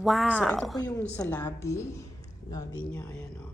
So, ito Wow. po yung sa lobby. Lobby niya, ayan o.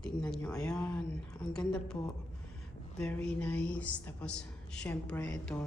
Tingnan nyo, ayan. Ang ganda po. Very nice. Tapos, syempre, ito,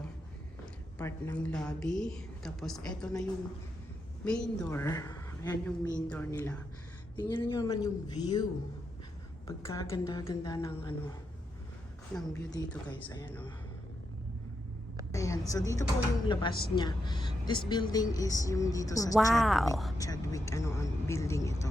part ng lobby. Tapos, ito na yung main door. Ayan yung main door nila. Tingnan nyo naman yung view. Pagkaganda-ganda ng ano, ng view dito guys. Ayan o. Ayan, so dito po yung labas niya. This building is yung dito sa Wow. Chadwick. Chadwick, ano ang building ito.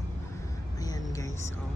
Ayan guys, oh.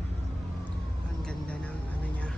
Ang ganda ng ano niya.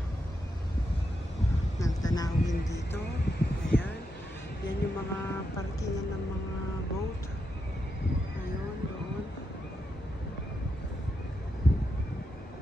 Ng tanawin dito. Ayan. Yan yung mga parkingan ng mga boat. Ayun, doon.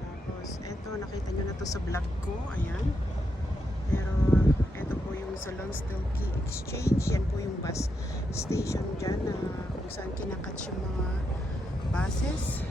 Tapos, eto, nakita nyo na to sa vlog ko. Ayan. Pero, eto po yung sa Lonsdale Key Exchange. Yan po yung bus station dyan na kung saan kinakatch yung mga buses.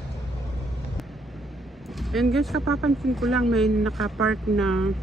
And guys, kapapansin ko lang may nakapark na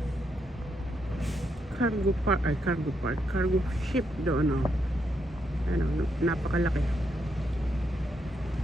cargo park, ay cargo park, cargo ship doon oh. Ano, napakalaki.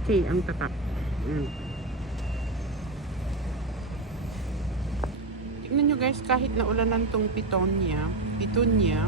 Okay, ang tatak. Ayan. Tingnan nyo guys, kahit na ulanan tong pitonia, pitunya,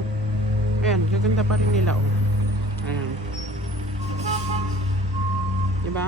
ayan, gaganda pa rin nila oh. Ayan. Diba?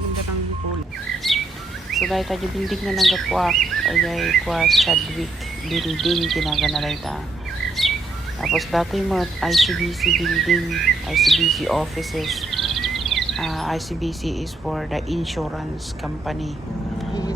Ganda ng pool. So dahil tayo building na nagapuak, ayay kwa Chadwick building tinaganalay ta. Tapos dati yung mga ICBC building, ICBC offices. Ah, ICBC is for the insurance company,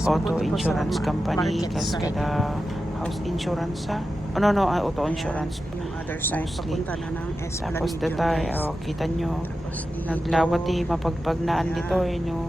auto insurance company, kas kada house insurance sa. Oh, no, no, ah, auto insurance. Yung other side, mostly. papunta na ng Esplanade Tapos datay, guys. oh, kita nyo, Tapos dito, naglawat di mapagpagnaan dito yun yung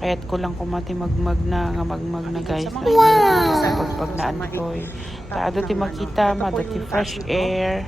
kahit ko lang kumati magmag na nga magmag na guys. wow! ibang sa sa pagpagnaan mga dito eh. Tapos taado ti ng makita madati fresh air.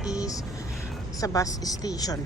sa bus station.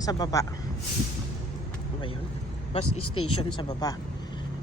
Sa baba. Ano ba yun? bus station sa baba.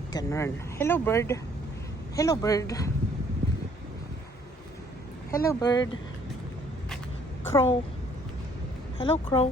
Ganun. Hello bird. Hello bird hello bird. Crow. Hello crow.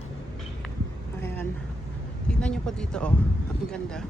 Ayan. Tingnan nyo po dito oh. Ang ganda.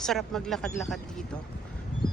Sarap maglakad-lakad dito.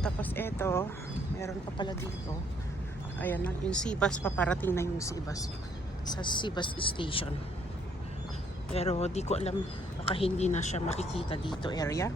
Tapos eto meron pa pala dito. Ayan yung Sibas paparating na yung Sibas. Sa Sibas station. Pero di ko alam baka hindi na siya makikita dito area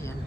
ayan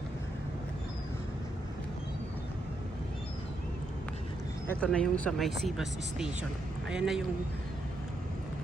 eto na yung sa may Sibas station. Ayan na yung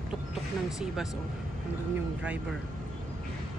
tuktok ng Sibas oh. Hanggang yung driver?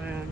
Ayan.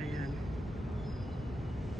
Ayan.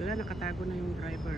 Wala nakatago na yung driver.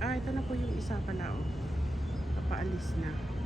Ah ito na po yung isa pala oh. Papaalis na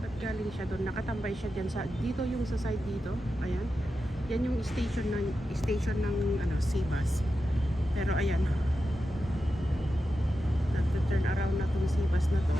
at galing siya doon nakatambay siya dyan sa dito yung sa side dito ayan. Yan yung station ng station ng ano Sibas. Pero ayan. Nagto-turn around na tong Sibas na to.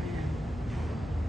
Ayan.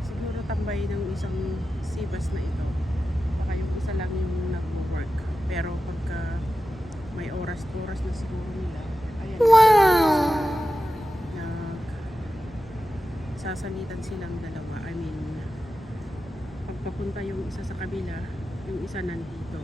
Siguro tambay ng isang Sibas na ito. Baka yung isa lang yung nagwo-work. Pero pagka may oras oras na siguro nila ayan. Wow sasalitan silang dalawa. I mean pagpapunta yung isa sa kabila yung isa nandito.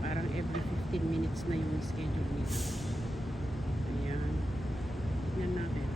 Parang every 15 minutes na yung schedule nila. Ayan. Tignan natin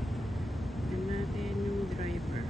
tignan natin yung driver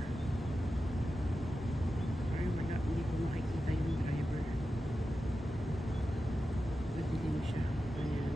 ay wala hindi ko makikita yung driver madilim siya ayan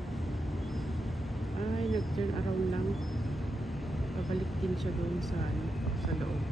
ay nag turn around lang pabalik din siya doon sa sa loob.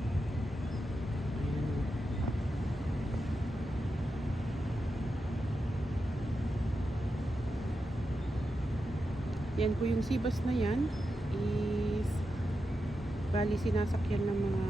Yan po yung Sibas na yan is bali sinasakyan ng mga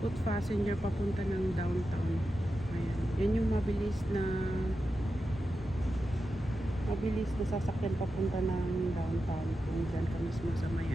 foot passenger papunta ng downtown. Ayan. Yan yung mabilis na mabilis na sasakyan papunta ng downtown. Kung dyan ka mismo sa may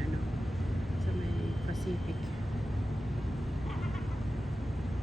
Pacific.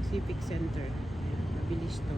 Pacific Center. Ayan, mabilis to.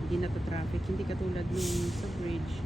Hindi na to traffic. Hindi katulad nung sa bridge.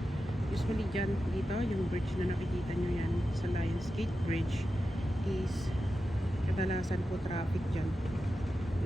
Usually dyan, dito, yung bridge na nakikita nyo yan sa Lions Gate Bridge is kadalasan po traffic dyan.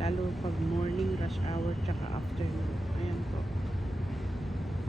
Lalo pag morning rush hour tsaka afternoon. Ayan po.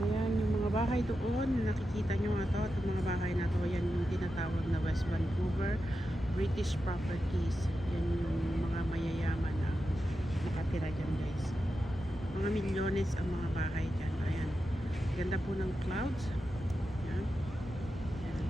Ayan, yung mga bahay doon, nakikita nyo nga to, itong mga bahay na to, yan yung tinatawag na West Vancouver British Properties. Yan yung mga mayayaman ang nakatira dyan guys. Mga milyones ang mga bahay dyan. Ayan. Ganda po ng clouds. Ayan. Ayan.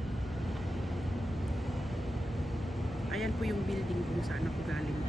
Ayan po yung building kung saan ako galing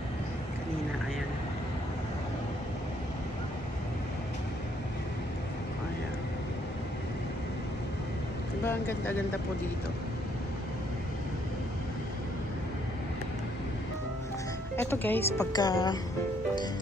kanina. Ayan. Ayan. Diba ang ganda-ganda po dito. Eto guys, pagka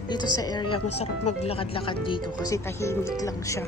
dito sa area, masarap maglakad-lakad dito kasi tahimik lang siya.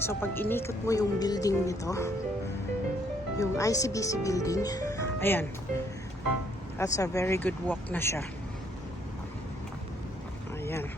So pag inikot mo yung building nito, yung ICBC building, ayan. That's a very good walk na siya. Ayan.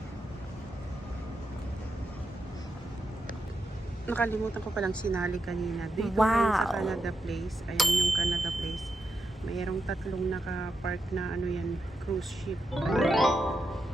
Nakalimutan ko palang sinali kanina. Dito wow. sa Canada Place, ayan yung Canada Place. Mayroong tatlong naka-park na ano yan, cruise ship.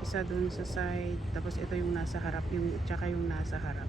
Isa dun sa side, tapos ito yung nasa harap, yung tsaka yung nasa harap.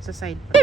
Sa side pa.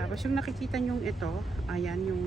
Tapos yung nakikita nyong ito, ayan yung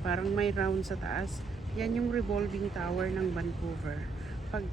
parang may round sa taas. Yan yung revolving tower ng Vancouver. Pag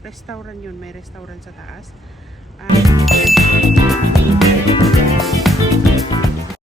restaurant yun, may restaurant sa taas.